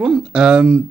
everyone. Um,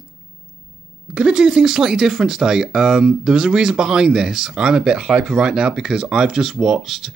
gonna do things slightly different today. Um, there was a reason behind this. I'm a bit hyper right now because I've just watched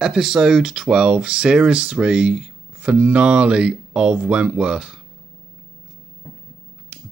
episode 12, series 3, finale of Wentworth.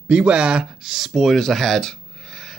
Beware, spoilers ahead.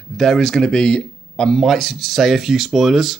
There is going to be, I might say a few spoilers,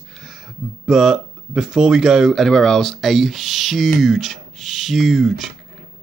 but before we go anywhere else, a huge, huge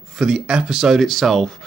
for the episode itself.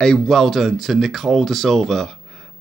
A well done to Nicole De Silva,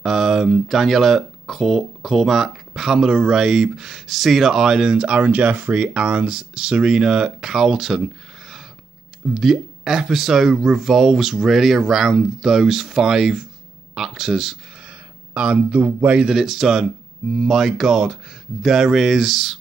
um, Daniela Cor- Cormack, Pamela Rabe, Celia Ireland, Aaron Jeffery, and Shareena Clanton. The episode revolves really around those five actors and the way that it's done. My God, there is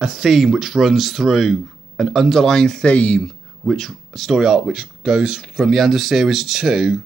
a theme which runs through an underlying theme which story arc which goes from the end of series two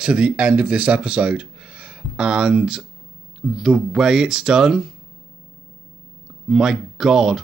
to the end of this episode. And the way it's done my god.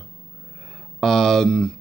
Um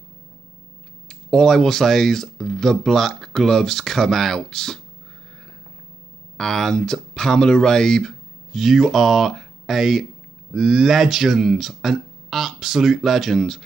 all i will say is the black gloves come out. And pamela rabe you are a legend an absolute legend.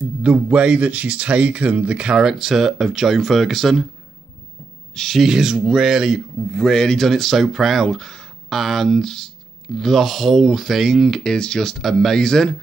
The way that she's taken the character of Joan Ferguson, she has really, really done it so proud. And the whole thing is just amazing.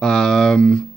Um,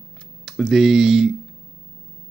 the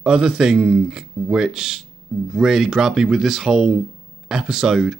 other thing which really grabbed me with this whole episode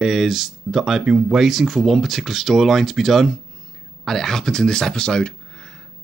is that I've been waiting for one particular storyline to be done, and it happens in this episode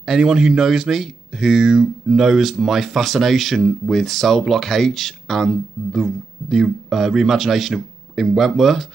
anyone who knows me, who knows my fascination with Cell Block H and the the uh, reimagination of in Wentworth,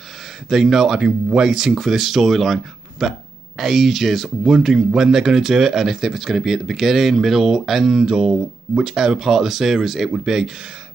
they know I've been waiting for this storyline for ages, wondering when they're going to do it and if it's going to be at the beginning, middle, end, or whichever part of the series it would be.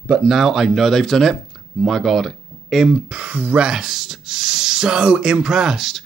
But now I know they've done it. My God, impressed, so impressed.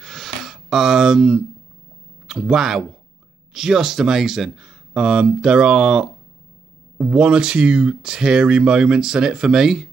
Um, wow just amazing. Um, there are one or two teary moments in it for me,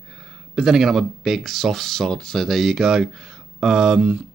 but then again, I'm a big soft sod, so there you go. Um,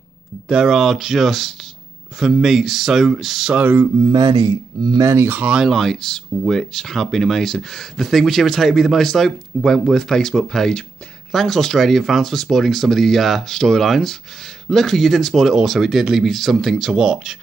there are just for me so so many many highlights which have been amazing. The thing which irritated me the most though, Wentworth Facebook page. Thanks Australian fans for spoiling some of the uh, storylines. Luckily, you didn't spoil it all, so it did leave me something to watch.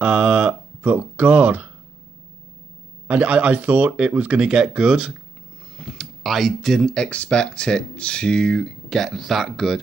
Uh, but God, and I, I thought it was going to get good. I didn't expect it to get that good.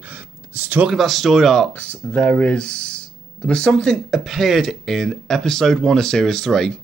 So talking about story arcs, there is there was something appeared in episode one of series three.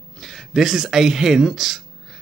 This is a hint,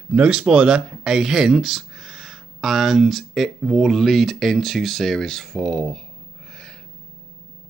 no spoiler, a hint, and it will lead into series four.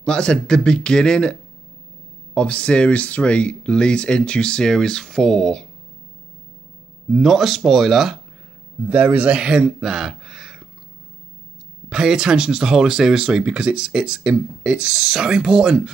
Like I said, the beginning of series three leads into series four. Not a spoiler, there is a hint there. Pay attention to the whole of series three because it's it's it's so important.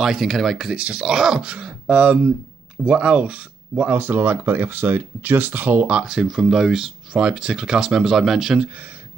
I think anyway because it's just oh. Um, what else? What else did I like about the episode? Just the whole acting from those five particular cast members I mentioned,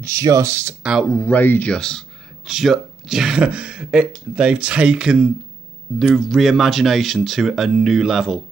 just outrageous. Just, it, they've taken the reimagination to a new level,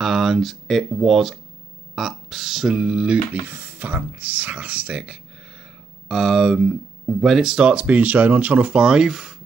and it was absolutely fantastic. Um, when it starts being shown on Channel Five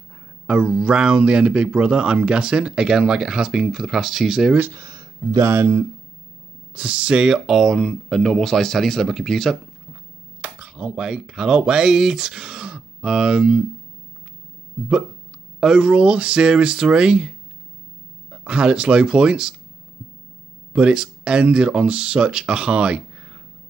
around the end of Big Brother, I'm guessing again like it has been for the past two series, then to see it on a normal size telly instead of a computer, can't wait, cannot wait. Um, but overall, Series 3 had its low points, but it's ended on such a high.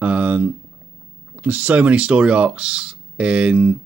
Um, so many story arcs in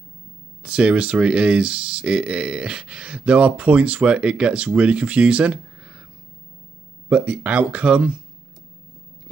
Series 3 is. It, it, there are points where it gets really confusing, but the outcome.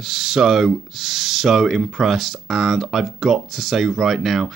So, so impressed. And I've got to say right now,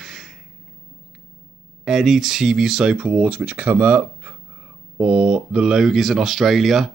any TV soap awards which come up or the Logies in Australia,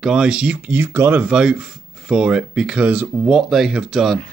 guys, you you've got to vote f- for it because what they have done,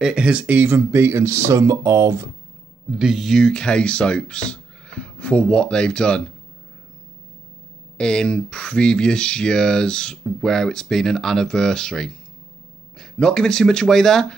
it has even beaten some of the UK soaps for what they've done in previous years where it's been an anniversary. Not giving too much away there.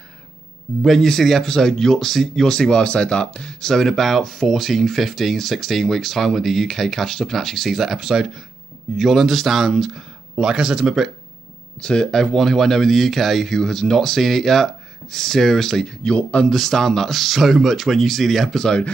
When you see the episode, you'll see you'll see why I've said that. So in about 14, 15, 16 weeks time when the UK catches up and actually sees that episode, you'll understand. Like I said to my Brit to everyone who I know in the UK who has not seen it yet, seriously, you'll understand that so much when you see the episode.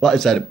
Like I said,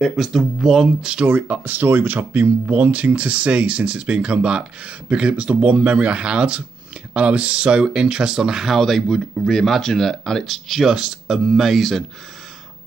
it was the one story uh, story which I've been wanting to see since it's been come back because it was the one memory I had and I was so interested on how they would reimagine it and it's just amazing.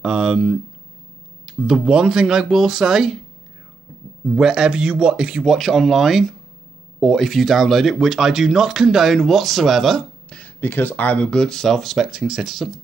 Um, the one thing I will say, wherever you watch, if you watch it online or if you download it, which I do not condone whatsoever, because I'm a good, self-respecting citizen.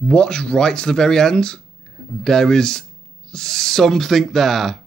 Watch right to the very end. There is something there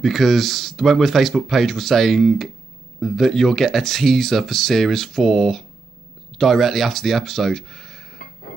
because the Wentworth Facebook page was saying that you'll get a teaser for series four directly after the episode.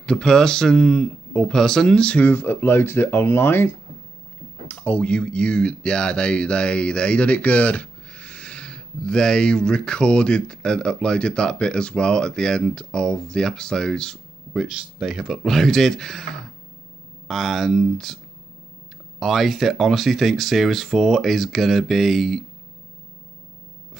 The person or persons who've uploaded it online, oh, you, you, yeah, they, they, they did it good. They recorded and uploaded that bit as well at the end of the episodes, which they have uploaded, and I th- honestly think Series 4 is going to be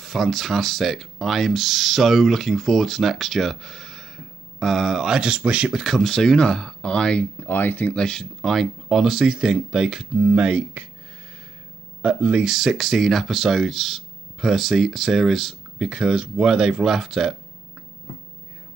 fantastic. I am so looking forward to next year. Uh, I just wish it would come sooner. I I think they should. I honestly think they could make at least sixteen episodes per se- series because where they've left it,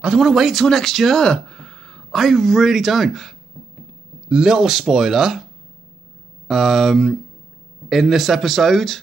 I don't want to wait till next year. I really don't. Little spoiler. Um, in this episode,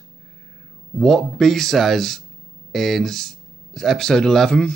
what Bea says in episode 11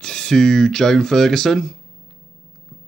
to Joan Ferguson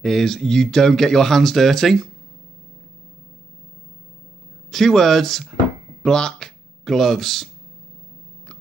is you don't get your hands dirty. Two words, black gloves.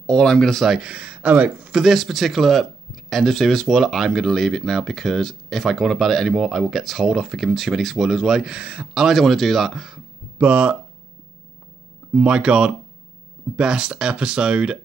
All I'm going to say. Anyway, for this particular end of series spoiler, I'm going to leave it now because if I go on about it anymore, I will get told off for giving too many spoilers away. And I don't want to do that. But, my god, best episode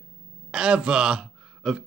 ever of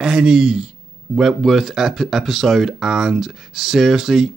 any Wentworth ep- episode. And seriously,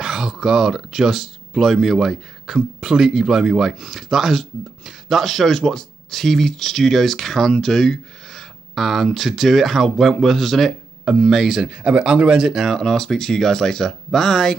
oh god, just blow me away. Completely blow me away. That has that shows what TV studios can do, and to do it how Wentworth has done it, amazing. Anyway, I'm going to end it now, and I'll speak to you guys later. Bye.